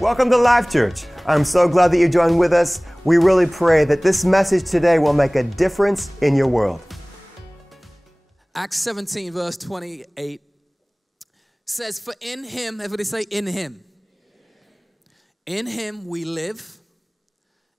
Welcome to Life Church. I'm so glad that you joined with us. We really pray that this message today will make a difference in your world. Acts 17, verse 28 says, For in him, everybody say, in him. In him we live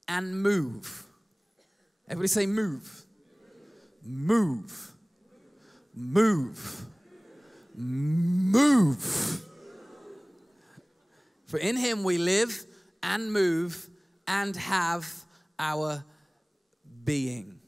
and move. Everybody say, move. Move. Move. Move. For in him we live and move and have our being.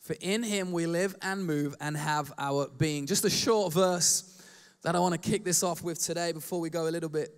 For in him we live and move and have our being. Just a short verse that I want to kick this off with today before we go a little bit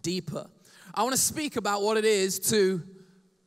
deeper. I want to speak about what it is to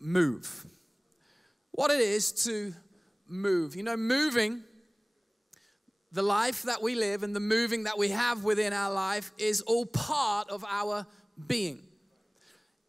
move. What it is to move. You know, moving, the life that we live and the moving that we have within our life is all part of our being.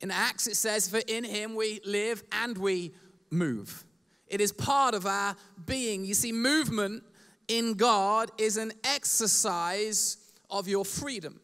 In Acts, it says, For in him we live and we move. It is part of our being. You see, movement in God is an exercise of your freedom.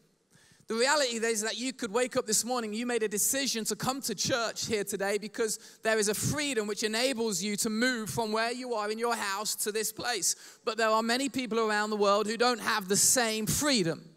The reality is that you could wake up this morning, you made a decision to come to church here today because there is a freedom which enables you to move from where you are in your house to this place. But there are many people around the world who don't have the same freedom.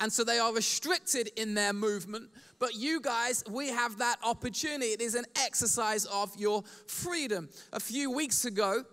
And so they are restricted in their movement. But you guys, we have that opportunity. It is an exercise of your freedom. A few weeks ago,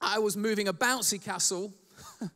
I was moving a bouncy castle.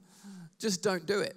Just don't do it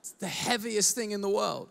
It's the heaviest thing in the world.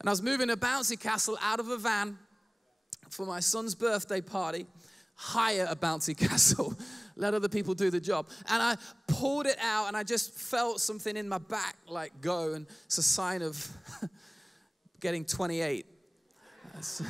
And I was moving a bouncy castle out of a van for my son's birthday party, hire a bouncy castle, let other people do the job. And I pulled it out and I just felt something in my back like go, and it's a sign of getting 28.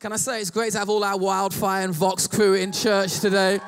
Can I say it's great to have all our wildfire and Vox crew in church today?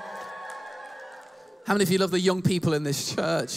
How many of you love the young people in this church?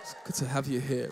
It's good to have you here.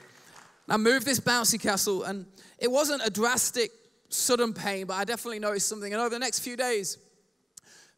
I moved this bouncy castle, and it wasn't a drastic, sudden pain, but I definitely noticed something. And over the next few days,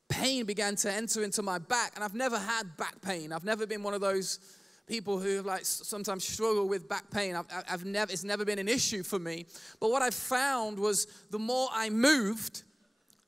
pain began to enter into my back, and I've never had back pain. I've never been one of those people who like sometimes struggle with back pain. I've, I've never, it's never been an issue for me. But what I found was the more I moved,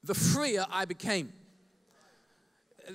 the freer I became.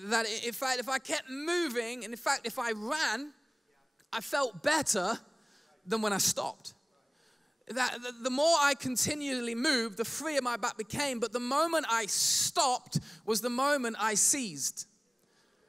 That in fact, if I kept moving, and in fact, if I ran, I felt better than when I stopped. That the more I continually moved, the freer my back became. But the moment I stopped was the moment I seized.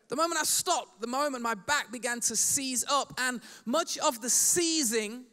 The moment I stopped, the moment my back began to seize up. And much of the seizing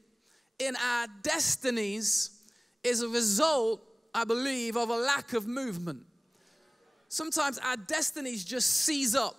in our destinies is a result, I believe, of a lack of movement. Sometimes our destinies just seize up.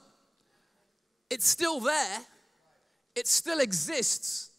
It's still there, it still exists.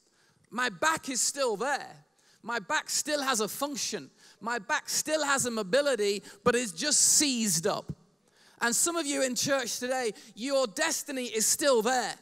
My back is still there. My back still has a function. My back still has a mobility, but it's just seized up. And some of you in church today, your destiny is still there.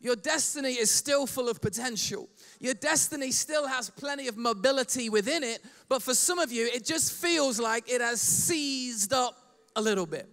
Your destiny is still full of potential. Your destiny still has plenty of mobility within it, but for some of you, it just feels like it has seized up a little bit.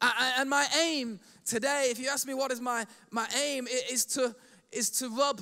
And my aim today, if you ask me what is my, my aim, is to is to rub,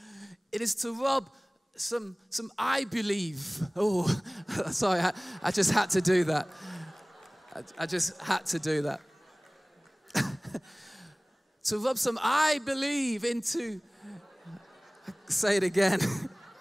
it is to rub some, some I believe. Oh, sorry, I, I just had to do that. I, I just had to do that. to rub some I believe into, say it again.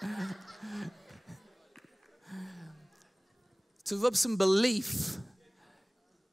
to rub some belief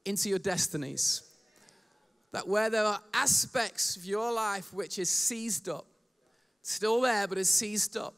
into your destinies that where there are aspects of your life which is seized up, still there, but is seized up,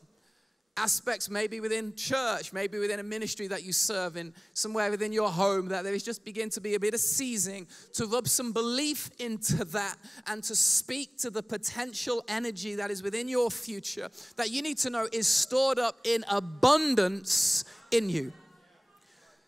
aspects maybe within church, maybe within a ministry that you serve in, somewhere within your home, that there is just begin to be a bit of seizing, to rub some belief into that and to speak to the potential energy that is within your future that you need to know is stored up in abundance in you.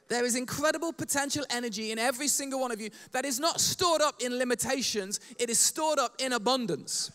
There is incredible potential energy in every single one of you that is not stored up in limitations, it is stored up in abundance.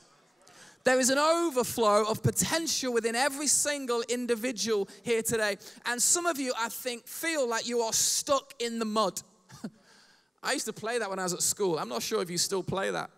There is an overflow of potential within every single individual here today. And some of you, I think, feel like you are stuck in the mud. I used to play that when I was at school. I'm not sure if you still play that.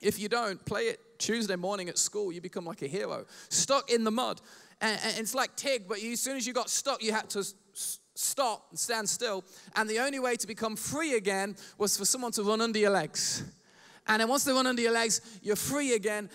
If you don't, play it Tuesday morning at school, you become like a hero. Stuck in the mud. And, and it's like Tig, but you, as soon as you got stuck, you had to s- stop and stand still. And the only way to become free again was for someone to run under your legs. And then once they run under your legs, you're free again.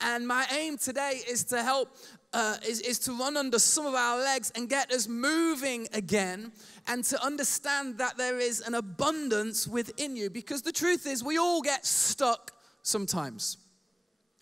And my aim today is to help, uh, is, is to run under some of our legs and get us moving again and to understand that there is an abundance within you. Because the truth is, we all get stuck sometimes.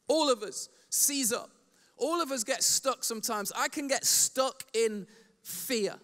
All of us seize up. All of us get stuck sometimes. I can get stuck in fear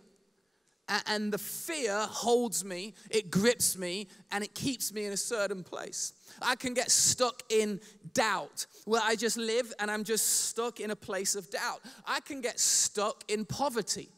and the fear holds me, it grips me, and it keeps me in a certain place. I can get stuck in doubt, where I just live and I'm just stuck in a place of doubt. I can get stuck in poverty,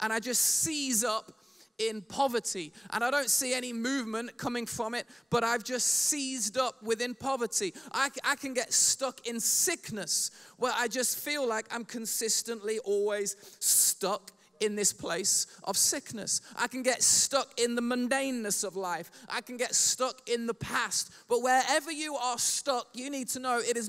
and I just seize up in poverty, and I don't see any movement coming from it, but I've just seized up within poverty. I, I can get stuck in sickness, where I just feel like I'm consistently always stuck in this place of sickness. I can get stuck in the mundaneness of life. I can get stuck in the past. But wherever you are stuck, you need to know it is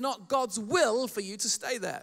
not God's will for you to stay there.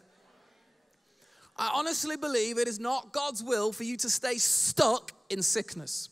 I honestly believe it is not God's will for you to stay stuck in sickness,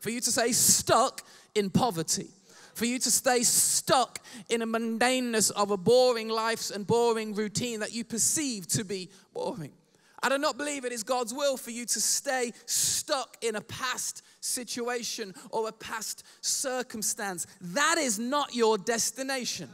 for you to stay stuck in poverty, for you to stay stuck in a mundaneness of a boring life and boring routine that you perceive to be boring. I do not believe it is God's will for you to stay stuck in a past situation or a past circumstance. That is not your destination.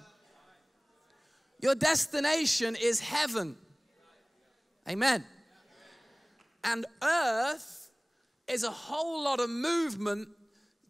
Your destination is heaven. Amen. And earth is a whole lot of movement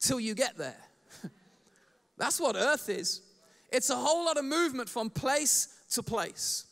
till you get there. That's what earth is. It's a whole lot of movement from place to place,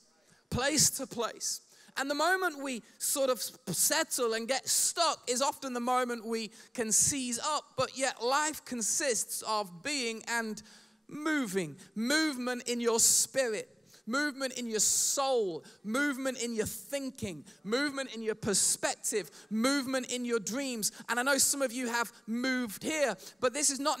place to place. And the moment we sort of settle and get stuck is often the moment we can seize up, but yet life consists of being and moving, movement in your spirit movement in your soul, movement in your thinking, movement in your perspective, movement in your dreams. And I know some of you have moved here, but this is not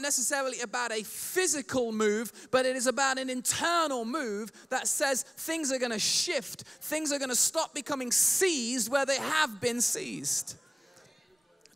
necessarily about a physical move, but it is about an internal move that says things are going to shift, things are going to stop becoming seized where they have been seized.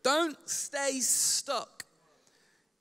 Don't stay stuck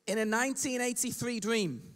in a 1983 dream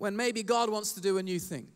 when maybe God wants to do a new thing.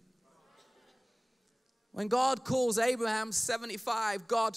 When God calls Abraham 75, God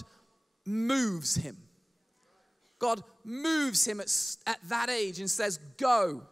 moves him. God moves him at, at that age and says, Go,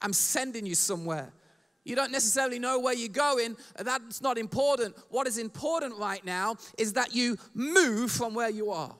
I'm sending you somewhere. You don't necessarily know where you're going. That's not important. What is important right now is that you move from where you are.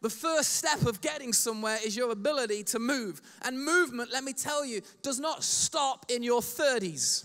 The first step of getting somewhere is your ability to move. And movement, let me tell you, does not stop in your 30s.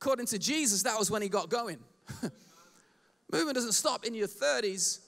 According to Jesus, that was when he got going. movement doesn't stop in your 30s,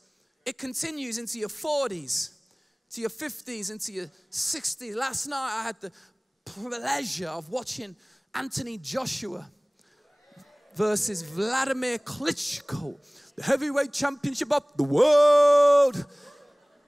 it continues into your 40s, to your 50s, into your 60s. Last night, I had the pleasure of watching Anthony Joshua versus Vladimir Klitschko, the heavyweight championship of the world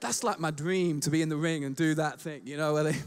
that's like my dream to be in the ring and do that thing, you know, where they, in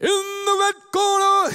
the red corner.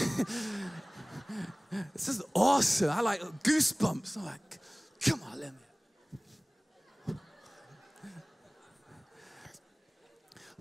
this is awesome. I like goosebumps. I'm like, come on, let me.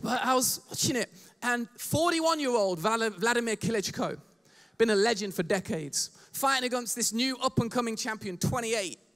But I was watching it, and 41 year old Vladimir Klitschko, been a legend for decades, fighting against this new up and coming champion, 28.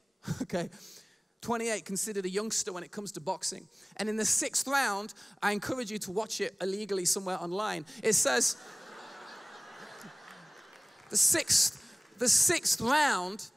Okay, 28, considered a youngster when it comes to boxing. And in the sixth round, I encourage you to watch it illegally somewhere online. It says, the sixth, the sixth round,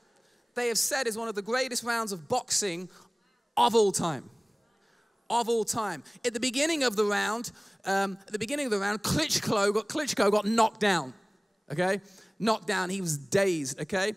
they have said is one of the greatest rounds of boxing of all time. Of all time. At the beginning of the round, um, at the beginning of the round, Klitschko got, Klitschko got knocked down. Okay? Knocked down. He was dazed. Okay?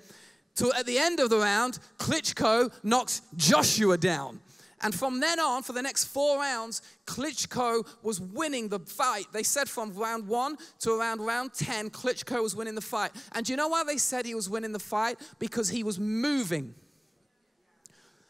To at the end of the round, Klitschko knocks Joshua down. And from then on, for the next four rounds, Klitschko was winning the fight. They said from round one to around round 10, Klitschko was winning the fight. And do you know why they said he was winning the fight? Because he was moving.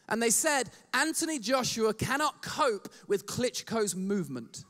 And they said Anthony Joshua cannot cope with Klitschko's movement.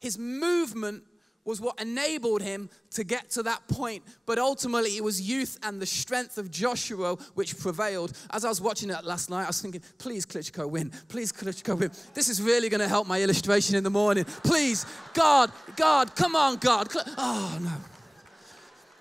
His movement was what enabled him to get to that point. But ultimately, it was youth and the strength of Joshua which prevailed. As I was watching that last night, I was thinking, please, Klitschko win. Please, Klitschko win. This is really going to help my illustration in the morning. Please, God, God, come on, God. Oh, no.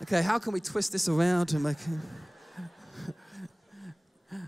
Okay, how can we twist this around and make it?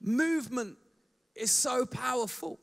Movement is so powerful,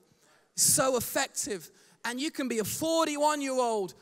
so effective. And you can be a 41 year old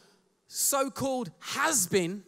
so called has been,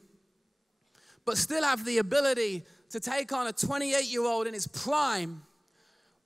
but still have the ability to take on a 28 year old in his prime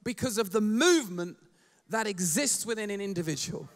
because of the movement that exists within an individual.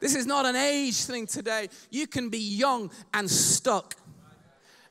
This is not an age thing today. You can be young and stuck,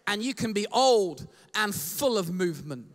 and you can be old and full of movement.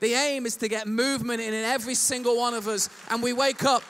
The aim is to get movement in, in every single one of us, and we wake up.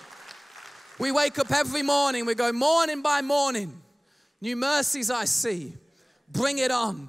We wake up every morning, we go morning by morning New mercies I see. Bring it on.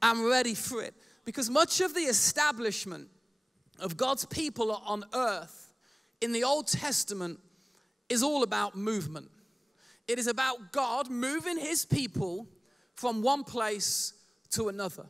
I'm ready for it. Because much of the establishment of God's people on earth in the Old Testament is all about movement. It is about God moving his people from one place to another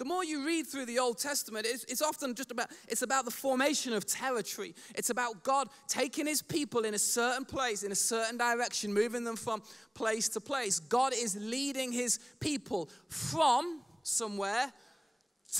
the more you read through the Old Testament, it's, it's, often just about, it's about the formation of territory. It's about God taking his people in a certain place, in a certain direction, moving them from place to place. God is leading his people from somewhere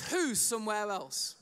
to somewhere else.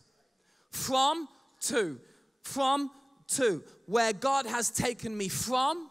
From to. From to. Where God has taken me from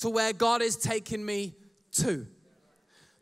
to where God is taking me to.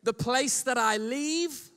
The place that I leave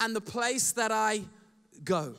and the place that I go.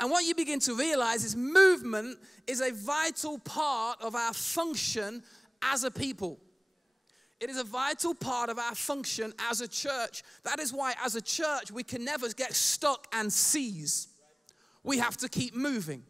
And what you begin to realize is movement is a vital part of our function as a people. It is a vital part of our function as a church. That is why, as a church, we can never get stuck and seize. We have to keep moving.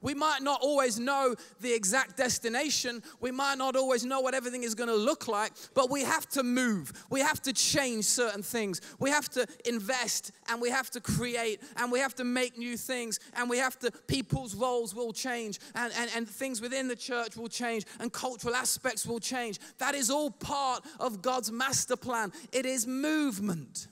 We might not always know the exact destination. We might not always know what everything is going to look like, but we have to move. We have to change certain things. We have to invest and we have to create and we have to make new things and we have to, people's roles will change and, and, and things within the church will change and cultural aspects will change. That is all part of God's master plan. It is movement.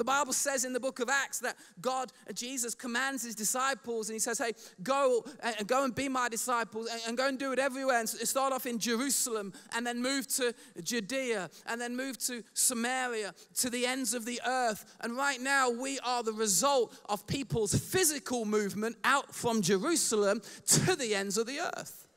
The Bible says in the book of Acts that God, Jesus, commands his disciples and he says, Hey, go and go and be my disciples and go and do it everywhere. And start off in Jerusalem and then move to Judea and then move to Samaria to the ends of the earth. And right now, we are the result of people's physical movement out from Jerusalem to the ends of the earth.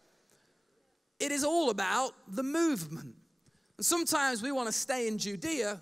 It is all about the movement. And sometimes we want to stay in Judea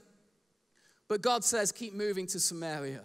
but God says, keep moving to Samaria.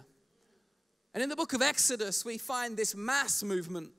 And in the book of Exodus, we find this mass movement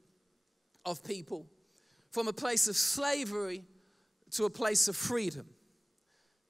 of people from a place of slavery to a place of freedom.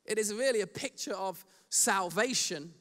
It is really a picture of salvation,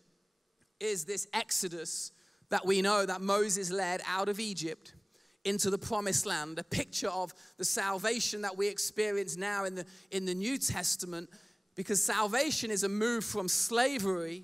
is this Exodus that we know that Moses led out of Egypt into the promised land, a picture of the salvation that we experience now in the, in the New Testament, because salvation is a move from slavery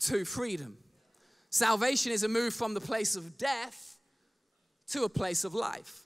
to freedom. Salvation is a move from the place of death to a place of life.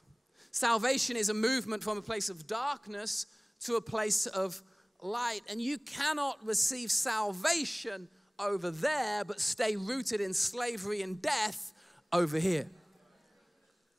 Salvation is a movement from a place of darkness to a place of light. And you cannot receive salvation over there, but stay rooted in slavery and death over here.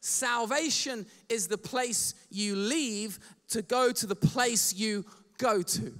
Salvation is the place you leave to go to the place you go to.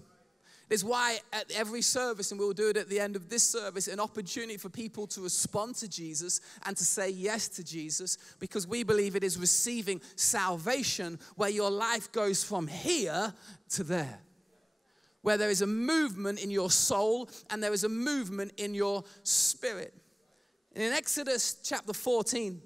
It's why at every service, and we'll do it at the end of this service, an opportunity for people to respond to Jesus and to say yes to Jesus because we believe it is receiving salvation where your life goes from here to there. Where there is a movement in your soul and there is a movement in your spirit. And in Exodus chapter 14,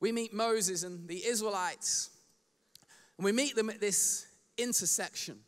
we meet Moses and the Israelites, and we meet them at this intersection.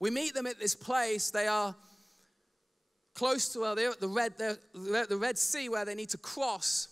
We meet them at this place. They are close to, well, they're at the Red, they're at the Red Sea where they need to cross.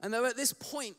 And they're at this point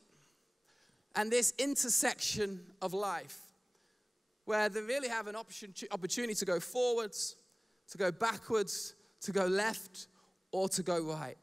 and this intersection of life where they really have an opportunity to go forwards, to go backwards, to go left, or to go right.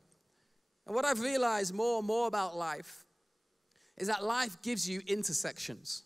And what I've realized more and more about life is that life gives you intersections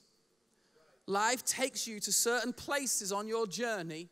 life takes you to certain places on your journey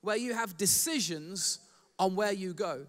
where you have decisions on where you go.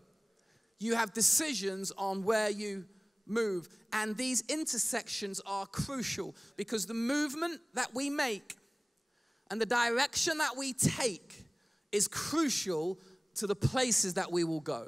You have decisions on where you move. And these intersections are crucial because the movement that we make and the direction that we take is crucial to the places that we will go.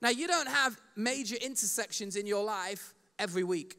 Now, you don't have major intersections in your life every week.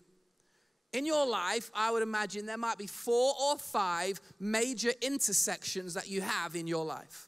In your life, I would imagine there might be four or five major intersections that you have in your life.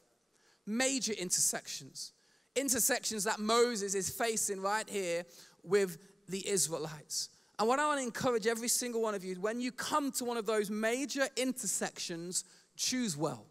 Major intersections. Intersections that Moses is facing right here with the Israelites. And what I want to encourage every single one of you, when you come to one of those major intersections, choose well,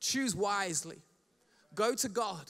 choose wisely. Go to God.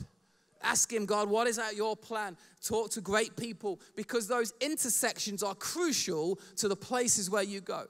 Ask Him, God, what is that your plan? Talk to great people because those intersections are crucial to the places where you go.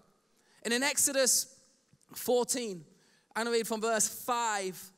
And in Exodus 14, I'm going to read from verse 5.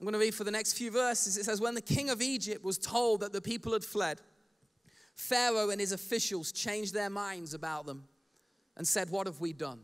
I'm going to read for the next few verses. It says, When the king of Egypt was told that the people had fled, Pharaoh and his officials changed their minds about them and said, What have we done?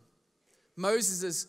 Moses has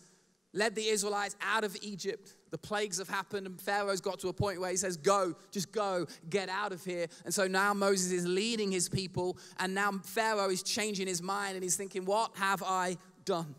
led the Israelites out of Egypt. The plagues have happened, and Pharaoh's got to a point where he says, Go, just go, get out of here. And so now Moses is leading his people, and now Pharaoh is changing his mind, and he's thinking, What have I done?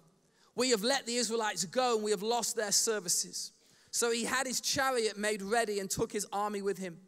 We have let the Israelites go, and we have lost their services. So he had his chariot made ready and took his army with him.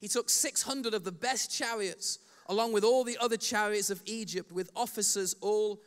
He took 600 of the best chariots, along with all the other chariots of Egypt, with officers all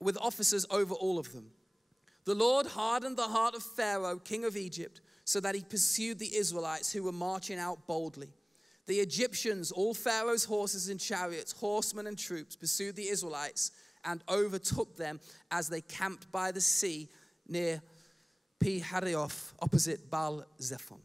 with officers over all of them. The Lord hardened the heart of Pharaoh, king of Egypt, so that he pursued the Israelites who were marching out boldly. The Egyptians, all Pharaoh's horses and chariots, horsemen and troops, pursued the Israelites and overtook them as they camped by the sea near Pi Hahiroth, opposite Baal Zephon.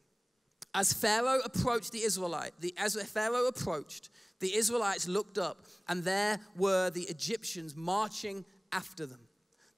As Pharaoh approached the Israelite, the, as Pharaoh approached, the Israelites looked up, and there were the Egyptians marching after them.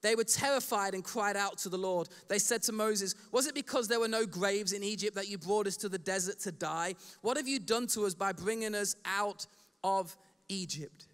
They were terrified and cried out to the Lord. They said to Moses, Was it because there were no graves in Egypt that you brought us to the desert to die? What have you done to us by bringing us out of Egypt?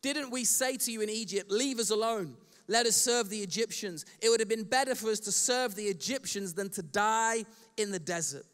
Didn't we say to you in Egypt, Leave us alone? Let us serve the Egyptians. It would have been better for us to serve the Egyptians than to die in the desert.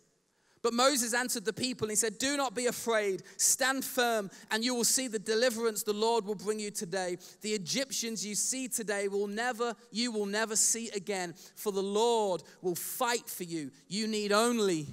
But Moses answered the people and he said, Do not be afraid, stand firm, and you will see the deliverance the Lord will bring you today. The Egyptians you see today will never, you will never see again, for the Lord will fight for you. You need only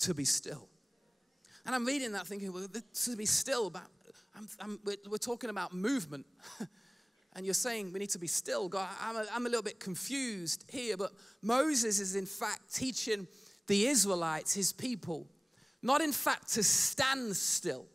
to be still. And I'm reading that thinking, well, to be still about, I'm, I'm, we're, we're, talking about movement. and you're saying we need to be still. God, I'm a, I'm a little bit confused here, but Moses is in fact teaching the Israelites, his people, not in fact to stand still,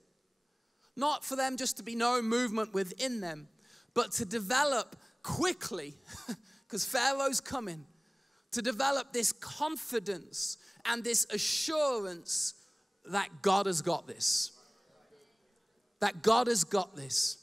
not for them just to be no movement within them, but to develop quickly, because Pharaoh's coming, to develop this confidence and this assurance that God has got this. That God has got this.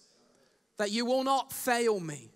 That you will not fail me.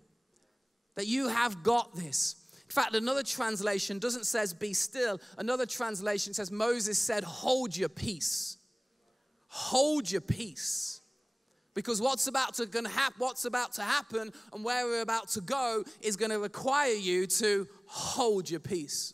That you have got this. In fact, another translation doesn't says be still. Another translation says Moses said, "Hold your peace." Hold your peace. Because what's about to gonna what's about to happen and where we're about to go is going to require you to hold your peace.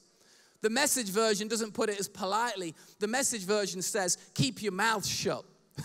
The message version doesn't put it as politely. The message version says, keep your mouth shut.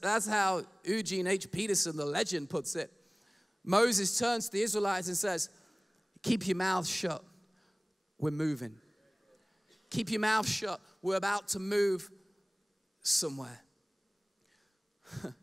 That's how Eugene H. Peterson, the legend, puts it. Moses turns to the Israelites and says, Keep your mouth shut. We're moving. Keep your mouth shut. We're about to move somewhere. and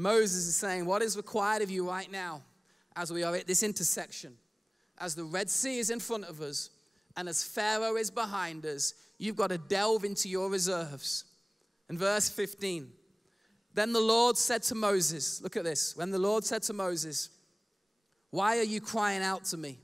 Moses is saying, What is required of you right now as we are at this intersection? As the Red Sea is in front of us and as Pharaoh is behind us, you've got to delve into your reserves. In verse 15, then the Lord said to Moses, Look at this. When the Lord said to Moses, why are you crying out to me?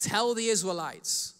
Tell the Israelites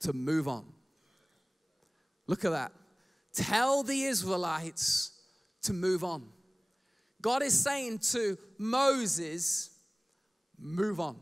to move on. Look at that. Tell the Israelites to move on. God is saying to Moses, move on.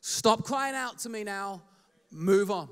Stop crying out to me now. Move on.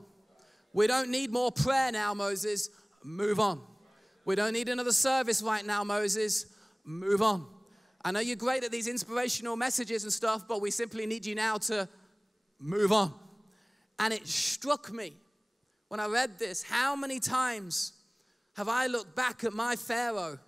We don't need more prayer now, Moses. Move on. We don't need another service right now, Moses. Move on. I know you're great at these inspirational messages and stuff, but we simply need you now to move on. And it struck me when I read this how many times have I looked back at my Pharaoh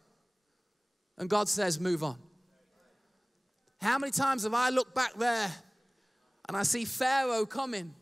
and God says, move on? How many times have I looked back there and I see Pharaoh coming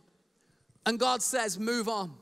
and God says, move on?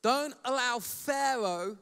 Don't allow Pharaoh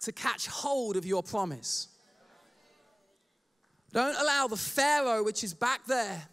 to catch hold of your promise. Don't allow the Pharaoh, which is back there,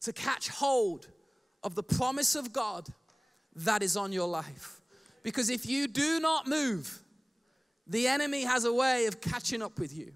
to catch hold of the promise of God that is on your life. Because if you do not move, the enemy has a way of catching up with you.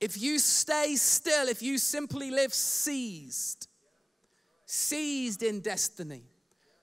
If you stay still, if you simply live seized, seized in destiny,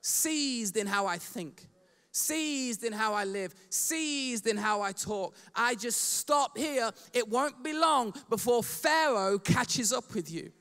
seized in how I think, seized in how I live, seized in how I talk. I just stop here. It won't be long before Pharaoh catches up with you.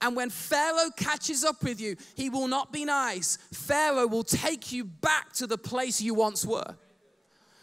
And when Pharaoh catches up with you, he will not be nice. Pharaoh will take you back to the place you once were.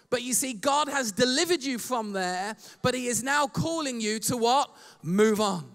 But you see, God has delivered you from there, but He is now calling you to what? Move on.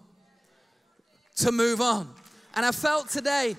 To move on. And I felt today,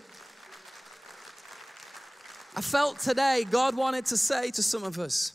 I felt today God wanted to say to some of us,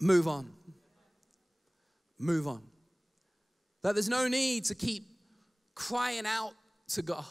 move on. Move on. That there's no need to keep crying out to God.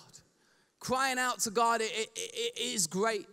Crying out to God it, it, it is great.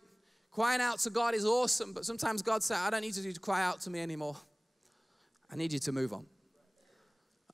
Crying out to God is awesome, but sometimes God says, I don't need you to cry out to me anymore. I need you to move on.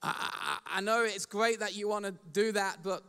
I, I, I know it's great that you want to do that, but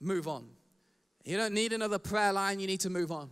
move on. You don't need another prayer line, you need to move on.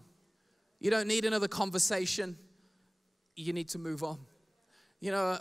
You don't need another conversation. You need to move on. You know, uh,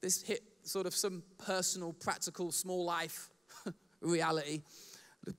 this hit sort of some personal, practical, small life reality.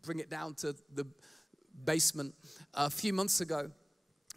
Bring it down to the basement. A few months ago,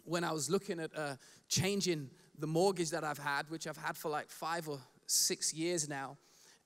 when I was looking at uh, changing the mortgage that I've had, which I've had for like five or six years now,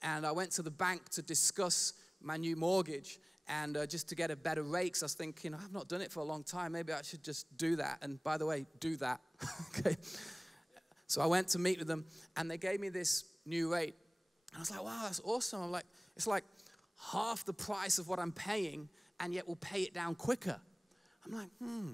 and I went to the bank to discuss my new mortgage and uh, just to get a better rate because I was thinking, I've not done it for a long time. Maybe I should just do that. And by the way, do that. okay. So I went to meet with them and they gave me this new rate. And I was like, wow, that's awesome. I'm like, it's like half the price of what I'm paying and yet we'll pay it down quicker. I'm like, hmm.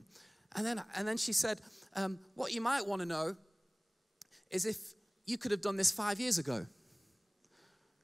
And then, and then she said, um, what you might want to know is if you could have done this five years ago.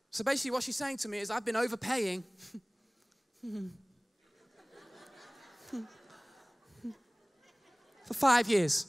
So basically, what she's saying to me is, I've been overpaying For five years.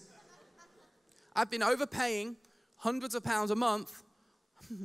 I've been overpaying hundreds of pounds a month.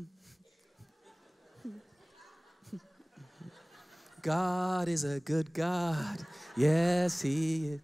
God is a good God. Yes, He is.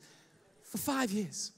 For five years.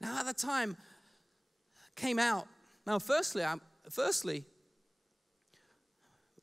Now, at the time, came out. Now, firstly, I, firstly,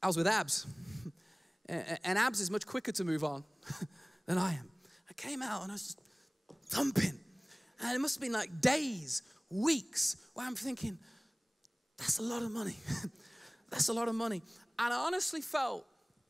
I was with Abs. And Abs is much quicker to move on than I am. I came out and I was just thumping. And it must have been like days, weeks, where I'm thinking, that's a lot of money. that's a lot of money. And I honestly felt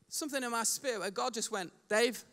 something in my spirit where God just went, Dave,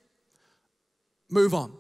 move on.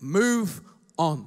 Move on.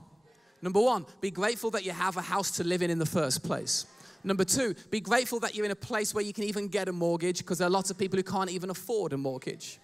Number one, be grateful that you have a house to live in in the first place. Number two, be grateful that you're in a place where you can even get a mortgage because there are lots of people who can't even afford a mortgage.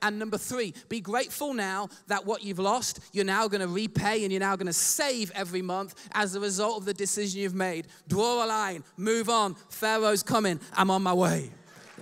And number three, be grateful now that what you've lost, you're now going to repay and you're now going to save every month as a result of the decision you've made. Draw a line, move on. Pharaoh's coming, I'm on my way.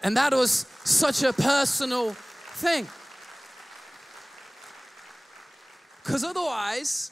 And that was such a personal thing. Because otherwise,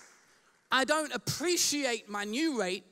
I don't appreciate my new rate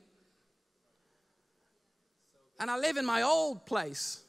and I live in my old place.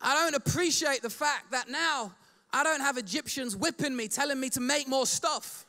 I don't appreciate the fact that now I don't have Egyptians whipping me, telling me to make more stuff.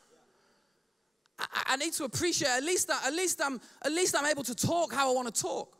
I, I need to appreciate at least that, at least I'm at least I'm able to talk how I want to talk.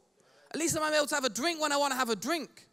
At least I'm able to have a drink when I want to have a drink.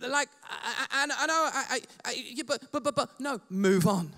Like I, I, I know, I, I, but but but but no, move on,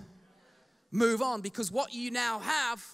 move on because what you now have,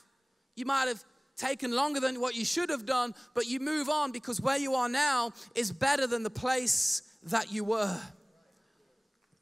you might have taken longer than what you should have done, but you move on because where you are now is better than the place that you were.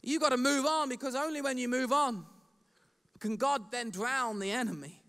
You got to move on because only when you move on can God then drown the enemy.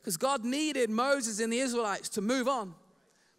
Because God needed Moses and the Israelites to move on.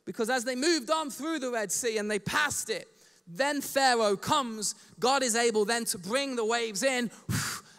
Because as they moved on through the Red Sea and they passed it, Then Pharaoh comes. God is able then to bring the waves in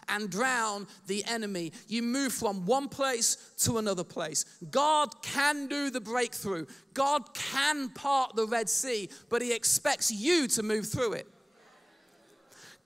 and drown the enemy. You move from one place to another place. God can do the breakthrough, God can part the Red Sea, but He expects you to move through it.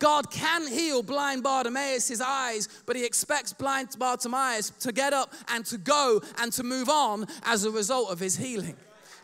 God can heal blind Bartimaeus' eyes, but he expects blind Bartimaeus to get up and to go and to move on as a result of his healing.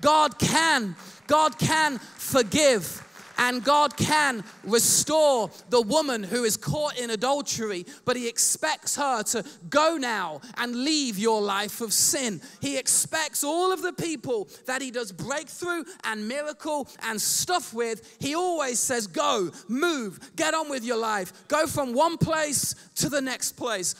God can, God can forgive. And God can restore the woman who is caught in adultery, but He expects her to go now and leave your life of sin. He expects all of the people that He does breakthrough and miracle and stuff with, He always says, Go, move, get on with your life, go from one place to the next place.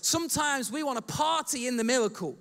Sometimes we want to party in the miracle,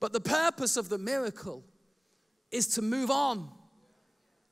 but the purpose of the miracle is to move on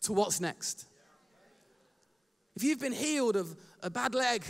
to what's next. If you've been healed of a bad leg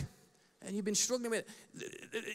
and you've been struggling with it,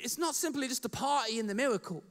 it's not simply just a party in the miracle.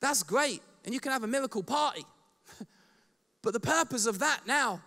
That's great, and you can have a miracle party. but the purpose of that now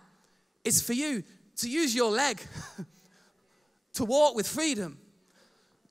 is for you to use your leg to walk with freedom,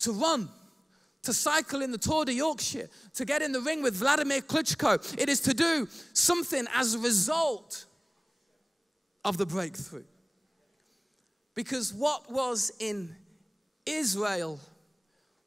to run, to cycle in the Tour de Yorkshire, to get in the ring with Vladimir Klitschko. It is to do something as a result of the breakthrough. Because what was in Israel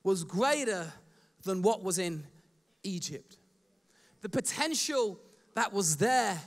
was greater than what was in Egypt. The potential that was there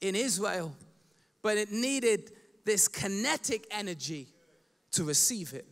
in Israel, but it needed this kinetic energy to receive it.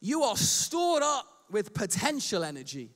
You are stored up with potential energy,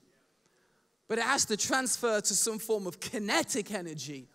but it has to transfer to some form of kinetic energy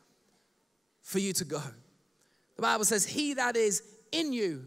for you to go. The Bible says, He that is in you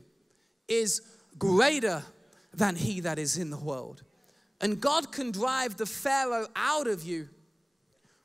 is greater than he that is in the world. And God can drive the Pharaoh out of you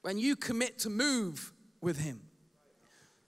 when you commit to move with him.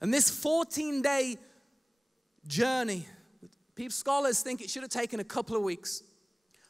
And this 14 day journey, people, scholars think it should have taken a couple of weeks,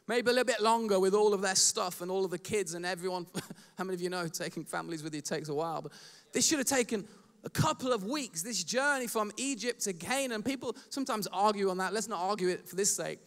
maybe a little bit longer with all of their stuff and all of the kids and everyone. How many of you know taking families with you takes a while? But this should have taken a couple of weeks, this journey from Egypt to Canaan. People sometimes argue on that. Let's not argue it for this sake.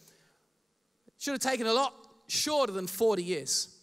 Should have taken a lot shorter than 40 years.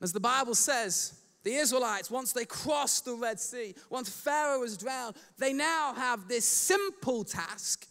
As the Bible says, the Israelites, once they crossed the Red Sea, once Pharaoh was drowned, they now have this simple task,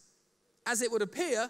as it would appear,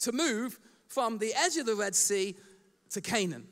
to move from the edge of the Red Sea to Canaan.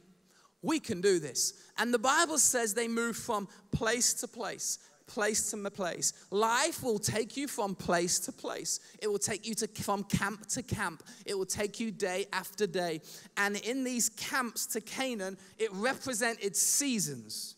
We can do this. And the Bible says they move from place to place place to place. Life will take you from place to place. It will take you to, from camp to camp. It will take you day after day. And in these camps to Canaan, it represented seasons.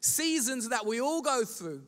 Seasons that we all go through,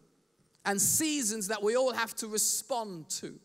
and seasons that we all have to respond to.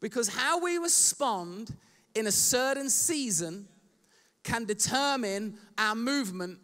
Because how we respond in a certain season can determine our movement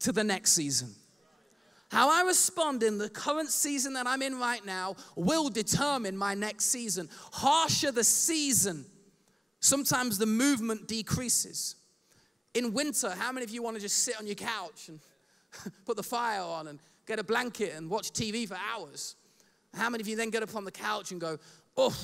to the next season. How I respond in the current season that I'm in right now will determine my next season. Harsher the season, sometimes the movement decreases. In winter, how many of you want to just sit on your couch and put the fire on and get a blanket and watch TV for hours? How many of you then get up on the couch and go, oh,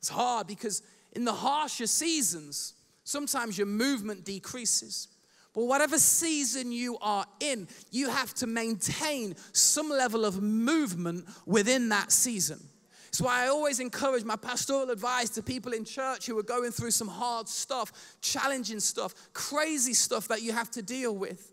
it's hard because in the harsher seasons, sometimes your movement decreases. But whatever season you are in, you have to maintain some level of movement within that season. That's why I always encourage my pastoral advice to people in church who are going through some hard stuff, challenging stuff, crazy stuff that you have to deal with.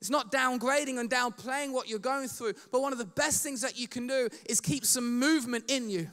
It's not downgrading and downplaying what you're going through, but one of the best things that you can do is keep some movement in you.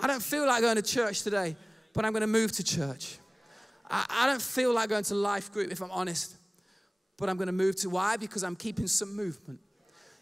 I don't feel like going to church today, but I'm going to move to church. I, I don't feel like going to life group if I'm honest, but I'm going to move to why? Because I'm keeping some movement.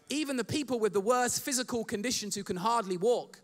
Even the people with the worst physical conditions who can hardly walk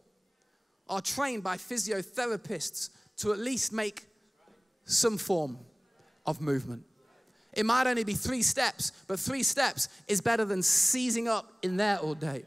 are trained by physiotherapists to at least make some form of movement. It might only be three steps, but three steps is better than seizing up in there all day.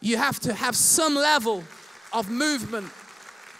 You have to have some level of movement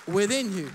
within you.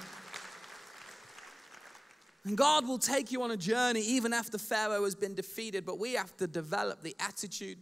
And God will take you on a journey even after Pharaoh has been defeated, but we have to develop the attitude,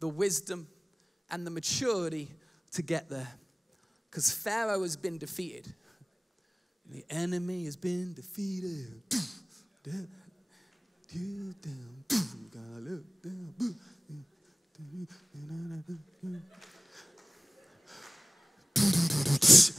the wisdom, and the maturity to get there. because Pharaoh has been defeated. The enemy has been defeated.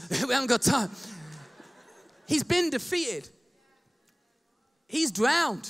we haven't got time. He's been defeated. He's drowned.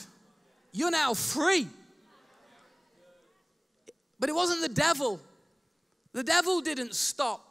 You're now free. But it wasn't the devil. The devil didn't stop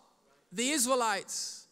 the Israelites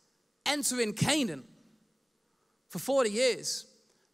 entering Canaan for 40 years.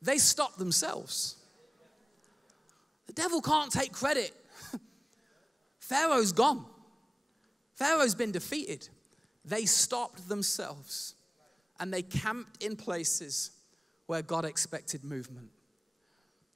They stopped themselves. The devil can't take credit. Pharaoh's gone. Pharaoh's been defeated. They stopped themselves and they camped in places where God expected movement.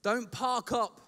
Don't park up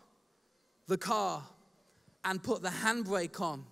the car and put the handbrake on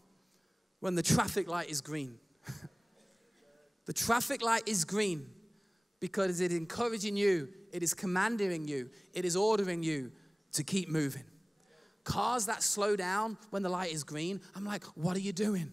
when the traffic light is green. the traffic light is green because it is encouraging you, it is commanding you, it is ordering you to keep moving. Cars that slow down when the light is green, I'm like, what are you doing?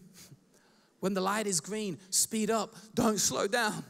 when the light is green, speed up, don't slow down.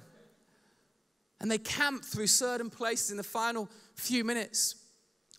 And they camp through certain places in the final few minutes.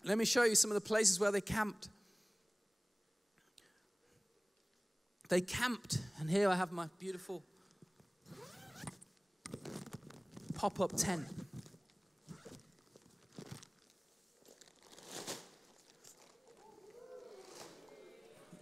Let me show you some of the places where they camped. They camped, and here I have my beautiful pop up tent.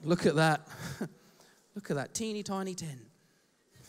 Look at that. Look at that teeny tiny tent.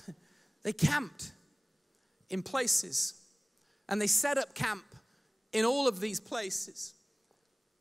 they camped in places and they set up camp in all of these places.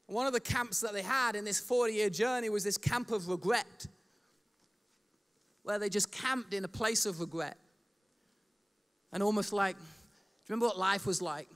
One of the camps that they had in this 40 year journey was this camp of regret, where they just camped in a place of regret. And almost like, do you remember what life was like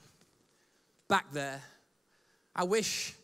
back there? I wish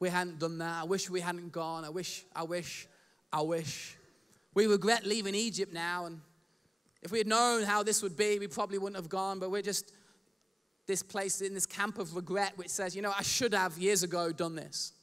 we hadn't done that. I wish we hadn't gone. I wish, I wish, I wish. We regret leaving Egypt now. And if we had known how this would be, we probably wouldn't have gone. But we're just this place in this camp of regret, which says, you know, I should have years ago done this.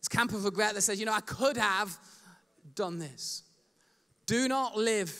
This camp of regret that says, you know, I could have done this. Do not live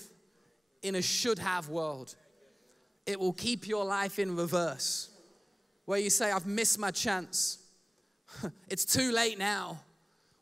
in a should have world. It will keep your life in reverse, where you say, I've missed my chance. it's too late now.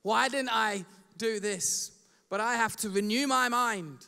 Why didn't I do this? But I have to renew my mind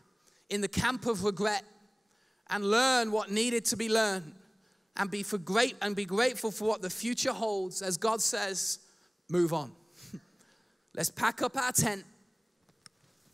in the camp of regret and learn what needed to be learned and be for great and be grateful for what the future holds as God says, move on. let's pack up our tent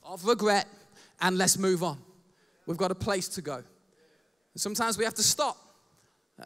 of regret and let's move on. We've got a place to go. Sometimes we have to stop.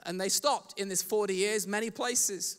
And they stopped in this 40 years, many places.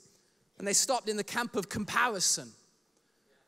And they stopped in the camp of comparison.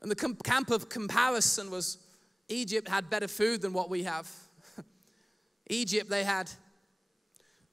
And the com- camp of comparison was Egypt had better food than what we have. Egypt, they had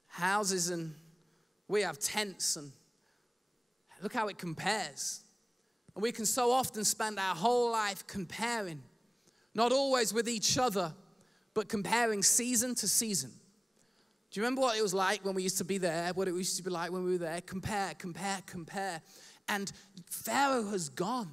houses and we have tents, and look how it compares. And we can so often spend our whole life comparing, not always with each other, but comparing season to season. Do you remember what it was like when we used to be there? What it used to be like when we were there? Compare, compare, compare. And Pharaoh has gone.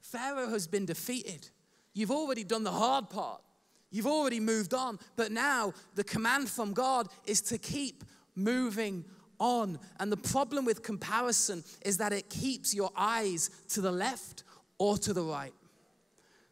Pharaoh has been defeated. You've already done the hard part. You've already moved on. But now the command from God is to keep moving on. And the problem with comparison is that it keeps your eyes to the left or to the right.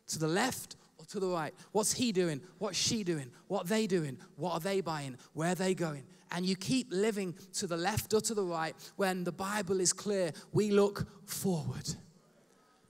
To the left or to the right. What's he doing? What's she doing? What they doing? What are they buying? Where are they going? And you keep living to the left or to the right when the Bible is clear. We look forward.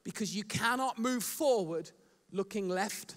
Because you cannot move forward looking left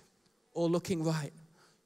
or looking right.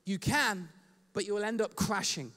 You can, but you will end up crashing.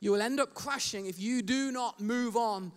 You will end up crashing if you do not move on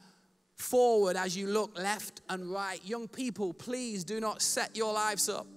forward as you look left and right. Young people, please do not set your lives up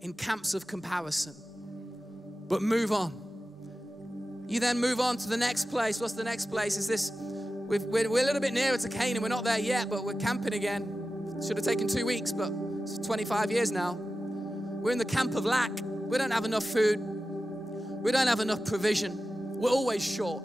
in camps of comparison, but move on. You then move on to the next place. What's the next place? Is this? we are a little bit nearer to Canaan. We're not there yet, but we're camping again. Should have taken two weeks, but it's 25 years now. We're in the camp of lack. We don't have enough food. We don't have enough provision. We're always short.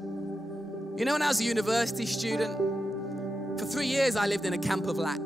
You know, when I was a university student, for three years I lived in a camp of lack.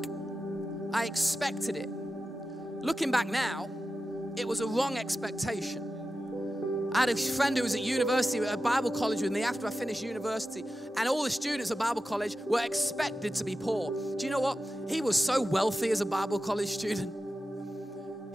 I expected it. Looking back now, it was a wrong expectation. I had a friend who was at university, at Bible college with me after I finished university, and all the students at Bible college were expected to be poor. Do you know what? He was so wealthy as a Bible college student.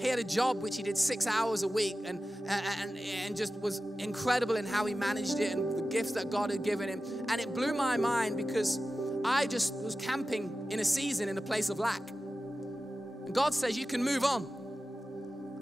He had a job which he did six hours a week and, and, and just was incredible in how he managed it and the gifts that God had given him. And it blew my mind because I just was camping in a season in a place of lack. And God says, You can move on.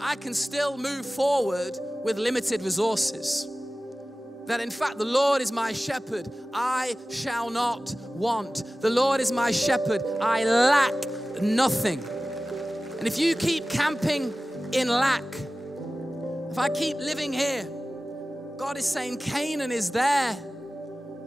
I can still move forward with limited resources. That in fact, the Lord is my shepherd, I shall not want. The Lord is my shepherd, I lack nothing. And if you keep camping in lack, if I keep living here, God is saying Canaan is there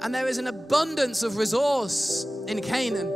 and there is an abundance of resource in Canaan.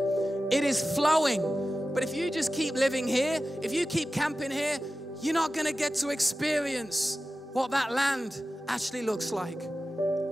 It is flowing. But if you just keep living here, if you keep camping here, you're not going to get to experience what that land actually looks like.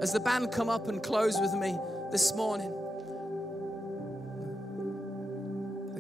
As the band come up and close with me this morning.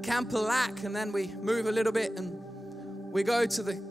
Camp of lack, and then we move a little bit and we go to the,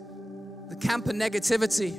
the camp of negativity.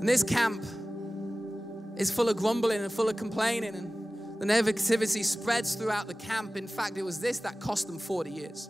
And this camp is full of grumbling and full of complaining, and the negativity spreads throughout the camp. In fact, it was this that cost them 40 years.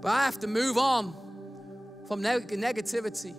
But I have to move on from neg- negativity.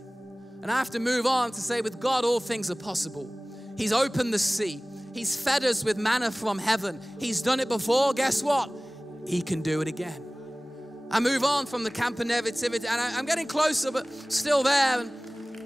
And I have to move on to say, with God, all things are possible. He's opened the sea. He's fed us with manna from heaven. He's done it before. Guess what? He can do it again. I move on from the camp of negativity, and I, am getting closer, but still there. And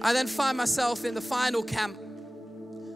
I then find myself in the final camp.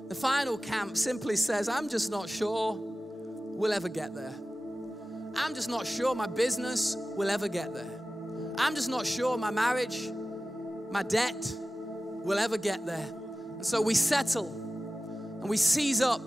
The final camp simply says, I'm just not sure we'll ever get there. I'm just not sure my business will ever get there. I'm just not sure my marriage, my debt will ever get there. And so we settle and we seize up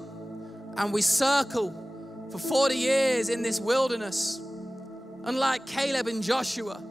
and we circle for 40 years in this wilderness. Unlike Caleb and Joshua,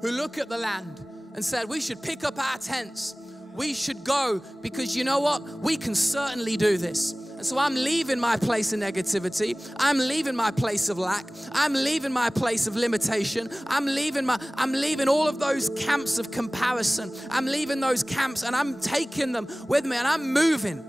who look at the land and said, We should pick up our tents. We should go because you know what? We can certainly do this. And so I'm leaving my place of negativity. I'm leaving my place of lack. I'm leaving my place of limitation. I'm leaving my I'm leaving all of those camps of comparison. I'm leaving those camps and I'm taking them with me and I'm moving.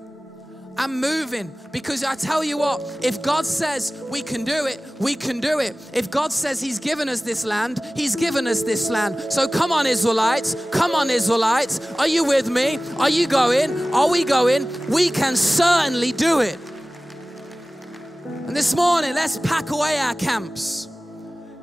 I'm moving because I tell you what, if God says we can do it, we can do it. If God says He's given us this land, He's given us this land. So come on, Israelites. Come on, Israelites. Are you with me? Are you going? Are we going? We can certainly do it. And this morning, let's pack away our camps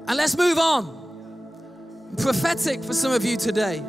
and let's move on. Prophetic for some of you today.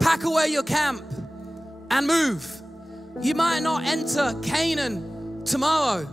Pack away your camp and move. You might not enter Canaan tomorrow,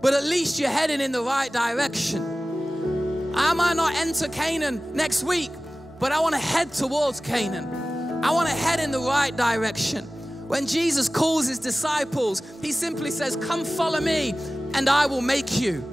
but at least you're heading in the right direction. I might not enter Canaan next week, but I want to head towards Canaan. I want to head in the right direction. When Jesus calls his disciples, he simply says, Come follow me, and I will make you.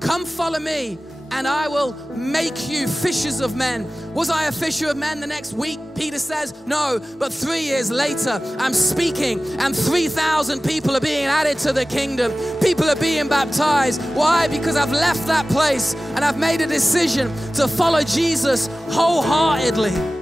Come follow me, and I will make you fishers of men. Was I a fisher of men the next week? Peter says, No, but three years later, I'm speaking, and 3,000 people are being added to the kingdom. People are being baptized. Why? Because I've left that place and I've made a decision to follow Jesus wholeheartedly.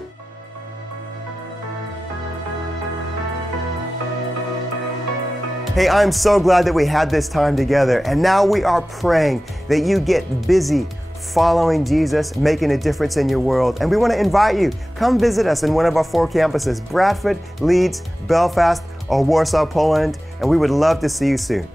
Hey, I'm so glad that we had this time together. And now we are praying that you get busy following Jesus, making a difference in your world. And we want to invite you, come visit us in one of our four campuses Bradford, Leeds, Belfast, or Warsaw, Poland, and we would love to see you soon.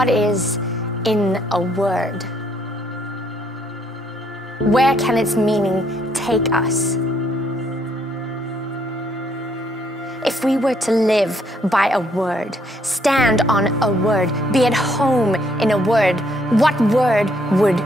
What is in a word? Where can its meaning take us? If we were to live by a word, stand on a word, be at home in a word, what word would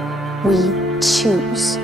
we choose?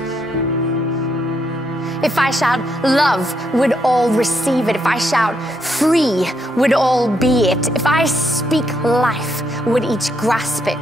If I shout love, would all receive it? If I shout free, would all be it? If I speak life, would each grasp it?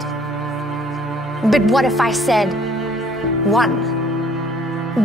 But what if I said one?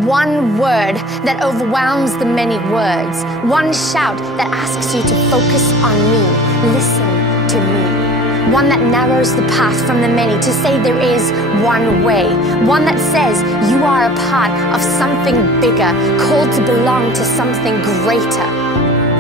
One word that overwhelms the many words. One shout that asks you to focus on me. Listen to me one that narrows the path from the many to say there is one way, one that says you are a part of something bigger, called to belong to something greater.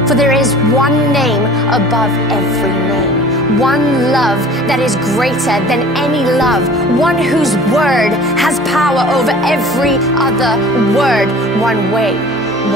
For there is one name above every name, one love that is greater than any love, one whose word has power over every other word, one way,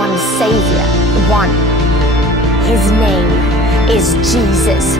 one Savior, one. His name is Jesus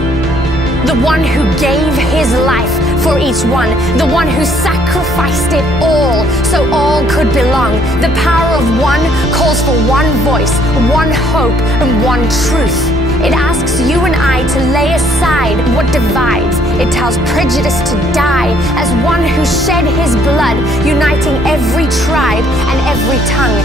the one who gave his life for each one, the one who sacrificed it all so all could belong. The power of one calls for one voice, one hope, and one truth. It asks you and I to lay aside what divides. It tells prejudice to die as one who shed his blood, uniting every tribe and every tongue.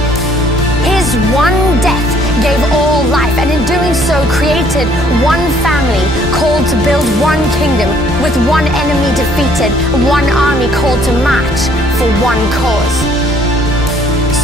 His one death gave all life, and in doing so created one family called to build one kingdom with one enemy defeated, one army called to march for one cause.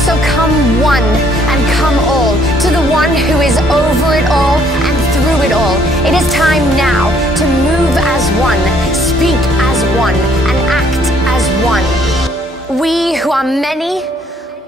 So come one and come all to the one who is over it all and through it all. It is time now to move as one, speak as one, and act as one. We who are many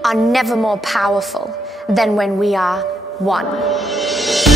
are never more powerful than when we are one.